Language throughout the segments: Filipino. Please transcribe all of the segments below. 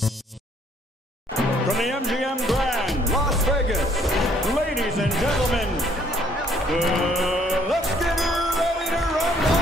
From the MGM Grand, Las Vegas, ladies and gentlemen, uh, let's get ready to rumble!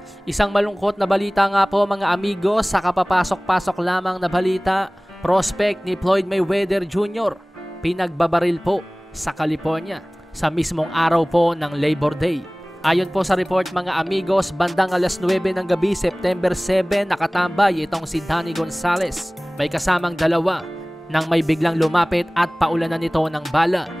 Isang malungkot na balita nga po mga amigos sa kapapasok-pasok lamang na balita, prospect ni Floyd Mayweather Jr. pinagbabaril po sa California sa mismong araw po ng Labor Day. Ayon po sa report mga amigos, bandang alas 9 ng gabi September 7 nakatambay itong si Danny Gonzales. May kasamang dalawa nang may biglang lumapit at paulanan nito ng bala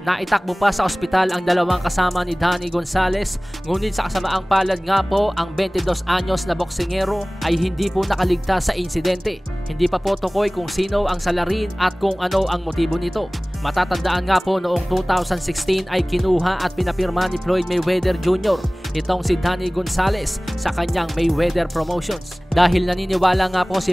Naitakbo pa sa ospital ang dalawang kasama ni Danny Gonzales ngunit sa kasamaang palad nga po ang 22 anyos na boksingero ay hindi po nakaligtas sa insidente. Hindi pa po tukoy kung sino ang salarin at kung ano ang motibo nito. Matatandaan nga po noong 2016 ay kinuha at pinapirma ni Floyd Mayweather Jr. itong si Danny Gonzales sa kanyang Mayweather Promotions. Dahil naniniwala nga po si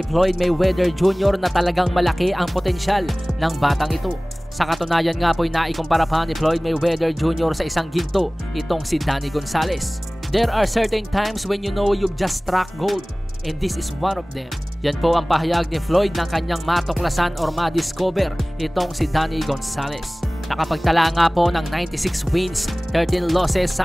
Floyd Mayweather Jr. na talagang malaki ang potensyal ng batang ito. Sa katunayan nga po'y naikumpara pa ni Floyd Mayweather Jr. sa isang ginto, itong si Danny Gonzales. There are certain times when you know you've just struck gold and this is one of them. Yan po ang pahayag ni Floyd ng kanyang matuklasan or ma-discover itong si Danny Gonzales. Nakapagtala nga po ng 96 wins, 13 losses sa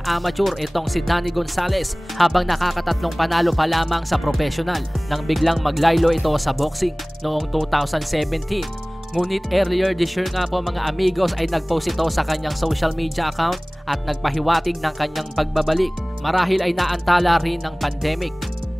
amateur itong si Danny Gonzales habang nakakatatlong panalo pa lamang sa professional nang biglang maglaylo ito sa boxing noong 2017 Ngunit earlier this year nga po mga amigos ay nagpost ito sa kanyang social media account at nagpahiwatig ng kanyang pagbabalik. Marahil ay naantala rin ng pandemic.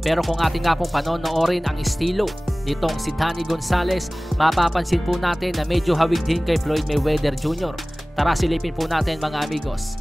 Pero kung ating nga pong panonoorin ang estilo nitong si Danny Gonzales, mapapansin po natin na medyo hawig din kay Floyd Mayweather Jr. Tara silipin po natin mga amigos.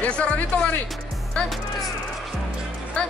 Bien cerradito, Dani. Eh. Eh.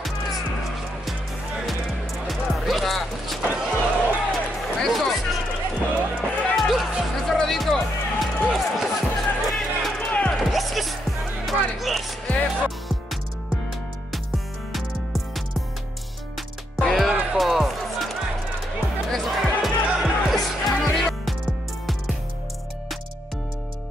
Arriba.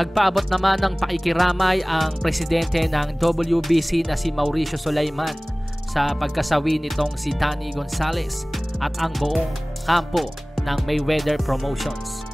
Nagpaabot naman ng pakikiramay ang presidente ng WBC na si Mauricio Sulaiman sa pagkasawi nitong si Danny Gonzales at ang buong kampo ng Mayweather Promotions.